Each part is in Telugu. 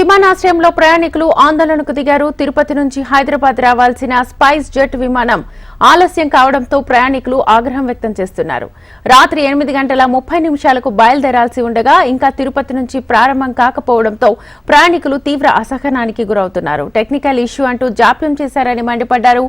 విమానాశ్రయంలో ప్రయాణికులు ఆందోళనకు దిగారు. తిరుపతి నుంచి హైదరాబాద్ రావాల్సిన స్పైస్ జెట్ విమానం ఆలస్యం కావడంతో ప్రయాణికులు ఆగ్రహం వ్యక్తం చేస్తున్నారు. రాత్రి ఎనిమిది గంటల ముప్పై నిమిషాలకు బయలుదేరాల్సి ఉండగా ఇంకా తిరుపతి నుంచి ప్రారంభం కాకపోవడంతో ప్రయాణికులు తీవ్ర అసహనానికి గురవుతున్నారు. టెక్నికల్ ఇష్యూ అంటూ జాప్యం చేశారని మండిపడ్డారు.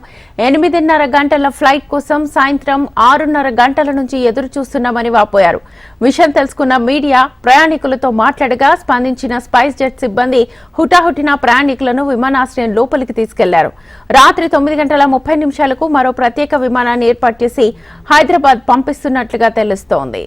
ఎనిమిదిన్నర గంటల ఫ్లైట్ కోసం సాయంత్రం ఆరున్నర గంటల నుంచి ఎదురు చూస్తున్నామని వాపోయారు. విషయం తెలుసుకున్న మీడియా ప్రయాణికులతో మాట్లాడగా స్పందించిన స్పైస్ జెట్ సిబ్బంది హుటాహుటిన ప్రయాణికులను విమానాశ్రయం లోపలికి తీసుకెళ్ళారు. రాత్రి తొమ్మిది గంటల ముప్పై నిమిషాలకు మరో ప్రత్యేక విమానాన్ని ఏర్పాటు చేసి హైదరాబాద్ పంపిస్తున్నట్లుగా తెలుస్తోంది.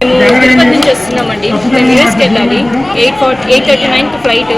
తిరుపతి నుంచి వస్తున్నామండి. మేము యూఎస్కి వెళ్ళాలి. ఎయిట్ ఫార్టీ ఎయిట్ థర్టీ నైన్కి ఫ్లైట్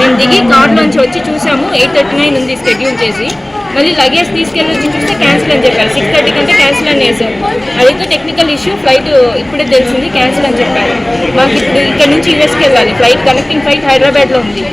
మేము దిగి కార్ నుంచి వచ్చి చూసాము. ఎయిట్ థర్టీ నైన్ ఉంది స్కెడ్యూల్ చేసి. మళ్ళీ లగేజ్ తీసుకెళ్ళి వచ్చి చూస్తే క్యాన్సిల్ అని చెప్పారు. సిక్స్ థర్టీ కంటే క్యాన్సిల్ అని వేసారు అదైతే టెక్నికల్ ఇష్యూ ఫ్లైట్ ఇప్పుడే తెలిసింది క్యాన్సిల్ అని చెప్పారు. మాకు ఇప్పుడు ఇక్కడ నుంచి యూఎస్కి వెళ్ళాలి. ఫ్లైట్ కనెక్టింగ్ ఫ్లైట్ హైదరాబాద్లో ఉంది.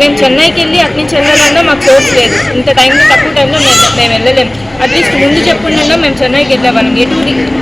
మేము చెన్నైకి వెళ్ళి అటు నుంచి వెళ్ళాలన్నా మాకు సోర్స్ లేదు. ఇంత టైంలో తక్కువ టైంలో మేము మేము వెళ్ళలేము. అట్లీస్ట్ ముందు చెప్పుకుండా మేము చెన్నైకి వెళ్ళేవాళ్ళం. ఎటు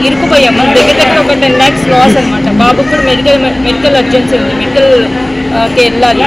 ఇరుకుపోయాం మన దగ్గర దగ్గర ఒక టెన్ ల్యాక్స్ లాస్ అనమాట బాబుకు కూడా మెడికల్ మెడికల్ అర్జెన్సీ ఉంది. మెడికల్కి వెళ్ళాలి.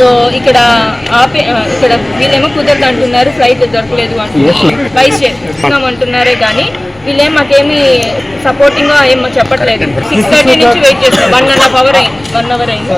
సో ఇక్కడ ఆపే ఆ, ఇక్కడ వీళ్ళేమో కుదరదు అంటున్నారు ఫ్లైట్ దొరకలేదు అంటున్నారు. వైస్ చేస్తున్నాం అంటున్నారే కానీ వీళ్ళేం మాకేమి సపోర్టింగ్ ఏం చెప్పట్లేదు. సిక్స్ థర్టీ నుంచి వెయిట్ చేస్తున్నాం వన్ అండ్ హాఫ్ అవర్ అయింది. వన్ అవర్ అయింది.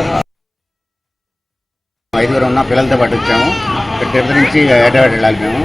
ఐదుగురు ఉన్న పిల్లలతో పాటు వచ్చాము. ఇక్కడ తిరుపతి నుంచి హైదరాబాద్ వెళ్ళాలి మేము.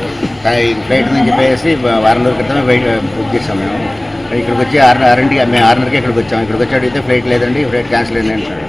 ఫ్లైట్ నుంచి చెప్పేసి వారం రోజుల క్రితమే వెయిట్ బుక్ చేసాం మేము. ఇక్కడికి వచ్చి ఆరు ఆరింటికి మేము ఆరున్నరకి ఇక్కడికి వచ్చాము ఇక్కడికి వచ్చి అడిగితే ఫ్లైట్ లేదండి ఫ్లైట్ క్యాన్సిల్ అయింది అంటున్నాడు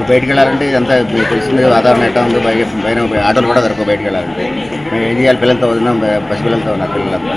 ఇప్పుడు బయటికి వెళ్ళాలంటే ఇదంతా తెలిసింది వాతావరణం ఎట్లా ఉందో బయట పైన ఆటోలు కూడా దొరకవు బయటికి వెళ్ళాలంటే. మేము ఏం చేయాలి? పిల్లలతో వదిలినాం పసిపిల్లలతో ఉన్నారు పిల్లలంతా.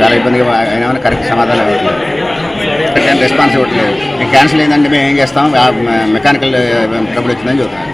చాలా ఇబ్బందిగా అయినా కరెక్ట్ సమాధానం ఇవ్వట్లేదు. కరెక్ట్ రెస్పాన్స్ ఇవ్వట్లేదు. మీకు క్యాన్సిల్ అయిందంటే మేము ఏం చేస్తాం? మెకానికల్ ట్రబుల్ వచ్చిందని చూస్తాం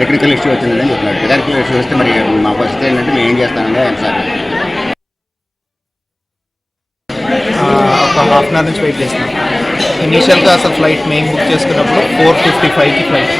టెక్నికల్ ఇష్యూ వచ్చిందని చెప్తున్నాడు టెక్నికల్ ఇష్యూ వస్తే మరి మా పరిస్థితి ఏంటంటే మేము ఏం చేస్తామంటే ఆయన సార్. ఒక హాఫ్ అన్ అవర్ నుంచి వెయిట్ చేస్తున్నాం. ఇనీషియల్గా అసలు ఫ్లైట్ మేము బుక్ చేసుకున్నప్పుడు ఫోర్ ఫిఫ్టీ ఫైవ్కి ఫ్లైట్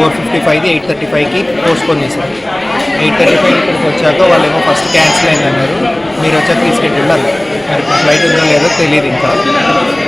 ఫోర్ ఫిఫ్టీ ఫైవ్ది ఎయిట్ థర్టీ ఫైవ్కి పోస్ట్పోన్ చేశారు. ఎయిట్ థర్టీ ఫైవ్ ఇక్కడికి వచ్చాక వాళ్ళు ఏమో ఫస్ట్ క్యాన్సిల్ అయింది అన్నారు మీరు వచ్చాక తీసుకెళ్ళి మరి ఫ్లైట్ ఉందో లేదో తెలియదు ఇంకా.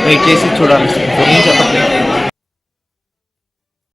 వెయిట్ చేసి చూడాలి. ఏం చెప్పట్లేదు.